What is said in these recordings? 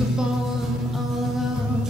Are falling all around.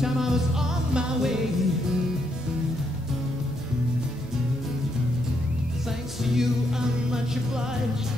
Time I was on my way. Thanks to you, I'm much obliged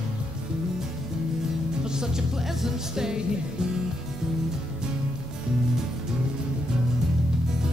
for such a pleasant stay.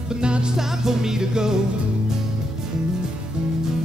But now it's time for me to go.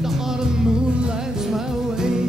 The autumn moon lights my way,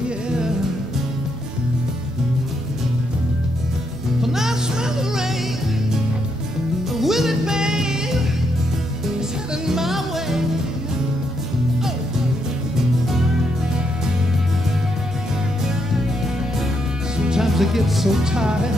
I get so tired.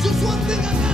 Just one thing I got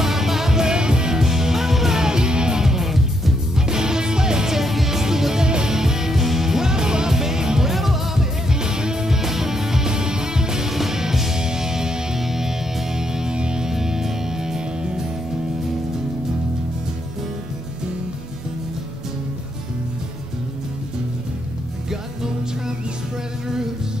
time for spreading roots.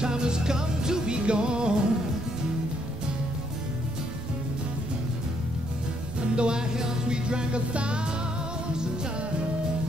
Time has come to be gone. And though our health we drank a thousand times,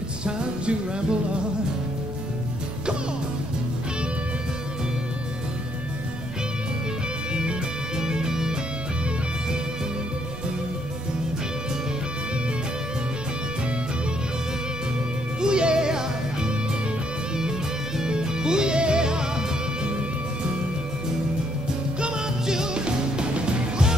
it's time to ramble on.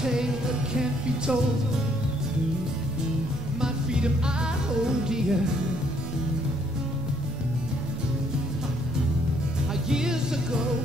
Tale that can't be told. My freedom I hold dear. Years ago,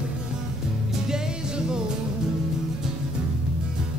in days of old,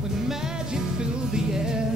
when magic filled the air,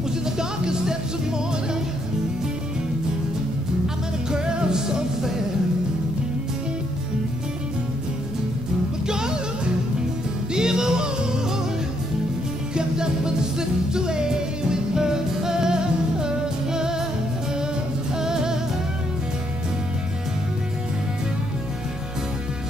was in the darkest depths of morning. I met a girl so fair.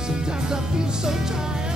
Sometimes I feel so tired.